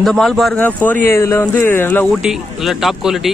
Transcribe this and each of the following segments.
இந்த மால் பாருங்க ஃபோர் ஏ இதில் வந்து நல்லா ஊட்டி நல்ல டாப் குவாலிட்டி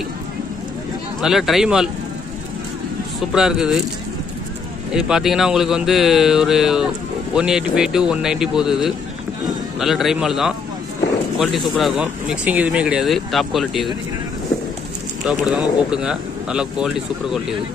நல்ல ட்ரை மால் சூப்பராக இருக்குது. இது பார்த்தீங்கன்னா உங்களுக்கு வந்து ஒரு one eighty five to one ninety போகுது இது. நல்ல ட்ரை மால் தான். குவாலிட்டி சூப்பராக இருக்கும். மிக்சிங் எதுவுமே கிடையாது. டாப் குவாலிட்டி இது. தேவைப்படுவாங்க கூப்பிடுங்க. நல்ல குவாலிட்டி சூப்பர் குவாலிட்டி இது.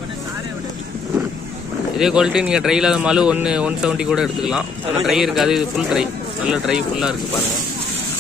இதே குவாலிட்டி நீங்கள் ட்ரை இல்லாத மாலு ஒன்று ஒன் செவன்ட்டி கூட எடுத்துக்கலாம். நல்லா ட்ரை இருக்காது. இது ஃபுல் ட்ரை நல்ல ட்ரை ஃபுல்லாக இருக்குது பாருங்கள்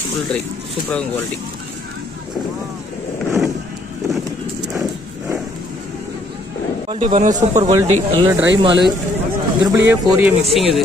ஃபுல் ட்ரை சூப்பராக இருக்கும் குவாலிட்டி குவாலிட்டி பாருங்கள் சூப்பர் குவாலிட்டி நல்ல ட்ரை மாலு திருப்பிலேயே ஃபோர் ஏ மிக்சிங் இது.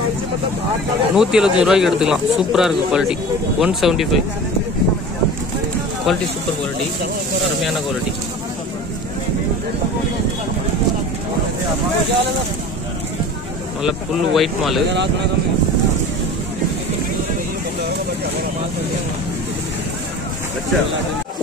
நூற்றி எழுபத்தஞ்சு ரூபாய்க்கு எடுத்துக்கலாம். சூப்பராக இருக்குது quality one seventy five quality super quality அருமையான குவாலிட்டி நல்ல ஃபுல் ஒயிட் மாலு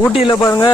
ஊட்டியில் பாருங்க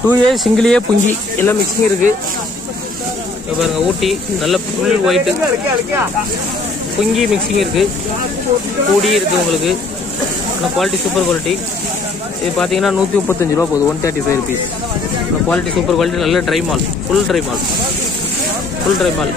டூ ஏ சிங்கிளியே புஞ்சி. எல்லாம் மிக்சிங் இருக்கு. இங்க பாருங்க ஊட்டி. நல்ல ஃபுல் ஒயிட்டு புங்கி மிக்சிங் இருக்கு. கூடி இருக்கு உங்களுக்கு. நல்ல குவாலிட்டி சூப்பர் குவாலிட்டி இது பார்த்தீங்கன்னா நூற்றி முப்பத்தஞ்சு ரூபா போகுது ஒன் தேர்ட்டி ஃபைவ் ருபீஸ் நல்ல குவாலிட்டி சூப்பர் குவாலிட்டி நல்ல ட்ரை மால் ஃபுல் ட்ரை மால் ஃபுல் ட்ரை மால்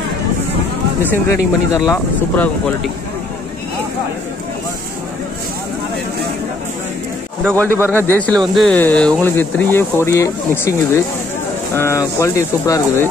மிஷின் கிரேடிங் பண்ணி தரலாம். சூப்பராக இருக்கும் குவாலிட்டி இந்த குவாலிட்டி பாருங்கள் தேசியில் வந்து உங்களுக்கு three A four A mixing இது. குவாலிட்டி சூப்பராக இருக்குது.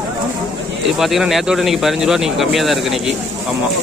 இது பார்த்தீங்கன்னா நேற்றோட இன்னைக்கு பதினஞ்சு ரூபா நீங்கள் கம்மியாக தான் இருக்குது இன்னைக்கு. ஆமாம்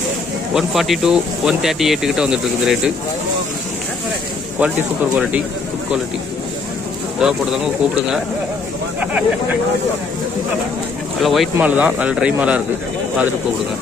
one forty two one thirty eight கிட்டே வந்துட்டு இருக்குது rate quality super quality good quality தேவைப்படுறவங்க கூப்பிடுங்க. நல்ல ஒயிட் மால் தான் நல்ல ட்ரை மாலாக இருக்குது பார்த்துட்டு கூப்பிடுங்க.